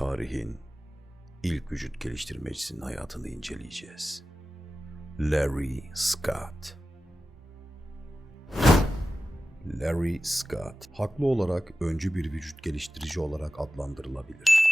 Tarihin ilk vücut geliştirmecisinin hayatını inceleyeceğiz. Larry Scott Larry Scott haklı olarak öncü bir vücut geliştirici olarak adlandırılabilir.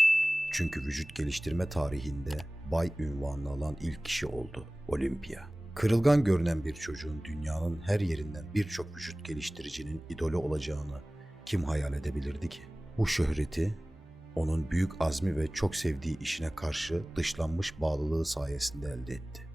Çünkü vücut geliştirme tarihinde bay ünvanını alan ilk kişi oldu. Olympia. Kırılgan görünen bir çocuğun dünyanın her yerinden birçok vücut geliştiricinin idolü olacağını kim hayal edebilirdi ki? Bu şöhreti onun büyük azmi ve çok sevdiği işine karşı dışlanmış bağlılığı sayesinde elde etti.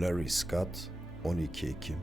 Larry Scott 12 Ekim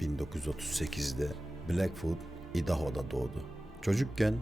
1938'de Blackfoot, Idaho'da doğdu. Çocukken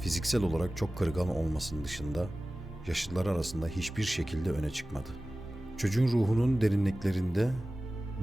fiziksel olarak çok kırılgan olmasının dışında yaşlılar arasında hiçbir şekilde öne çıkmadı. Çocuğun ruhunun derinliklerinde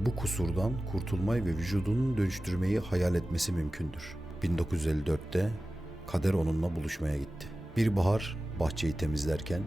bu kusurdan kurtulmayı ve vücudunu dönüştürmeyi hayal etmesi mümkündür. 1954'te kader onunla buluşmaya gitti. Bir bahar bahçeyi temizlerken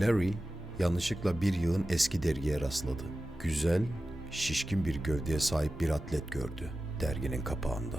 Larry yanlışlıkla bir yığın eski dergiye rastladı. Güzel, şişkin bir gövdeye sahip bir atlet gördü derginin kapağında.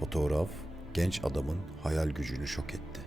Fotoğraf genç adamın hayal gücünü şok etti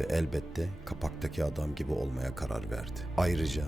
ve elbette kapaktaki adam gibi olmaya karar verdi. Ayrıca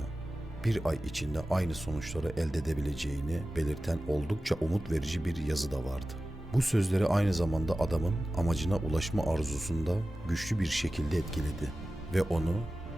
bir ay içinde aynı sonuçları elde edebileceğini belirten oldukça umut verici bir yazı da vardı. Bu sözleri aynı zamanda adamın amacına ulaşma arzusunda güçlü bir şekilde etkiledi ve onu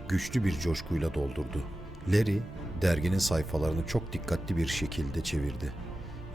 güçlü bir coşkuyla doldurdu. Larry derginin sayfalarını çok dikkatli bir şekilde çevirdi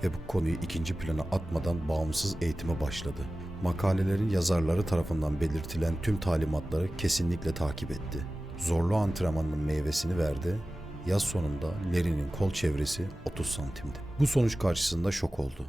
ve bu konuyu ikinci plana atmadan bağımsız eğitime başladı. Makalelerin yazarları tarafından belirtilen tüm talimatları kesinlikle takip etti. Zorlu antrenmanın meyvesini verdi. Yaz sonunda Larry'nin kol çevresi 30 santimdi. Bu sonuç karşısında şok oldu.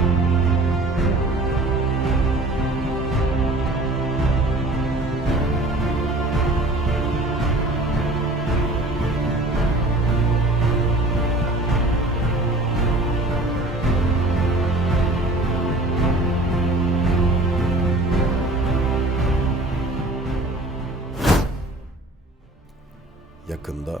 Yakında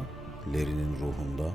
Larry'nin ruhunda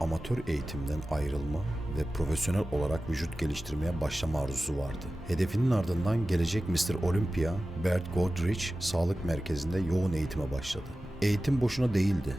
amatör eğitimden ayrılma ve profesyonel olarak vücut geliştirmeye başlama arzusu vardı. Hedefinin ardından gelecek Mr. Olympia, Bert Godrich Sağlık Merkezi'nde yoğun eğitime başladı. Eğitim boşuna değildi.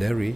Larry,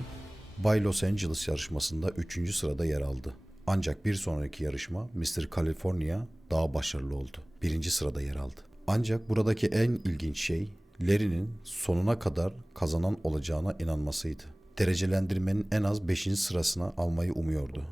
Bay Los Angeles yarışmasında 3. sırada yer aldı. Ancak bir sonraki yarışma Mr. California daha başarılı oldu. Birinci sırada yer aldı. Ancak buradaki en ilginç şey Larry'nin sonuna kadar kazanan olacağına inanmasıydı. Derecelendirmenin en az 5. sırasına almayı umuyordu.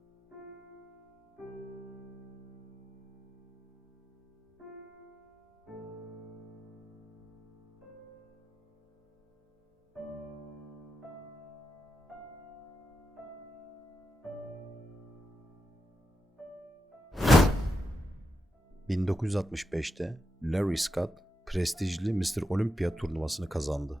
...1965'te Larry Scott prestijli Mr. Olympia turnuvasını kazandı.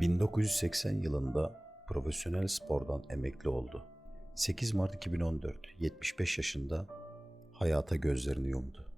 1980 yılında profesyonel spordan emekli oldu. 8 Mart 2014, 75 yaşında hayata gözlerini yumdu.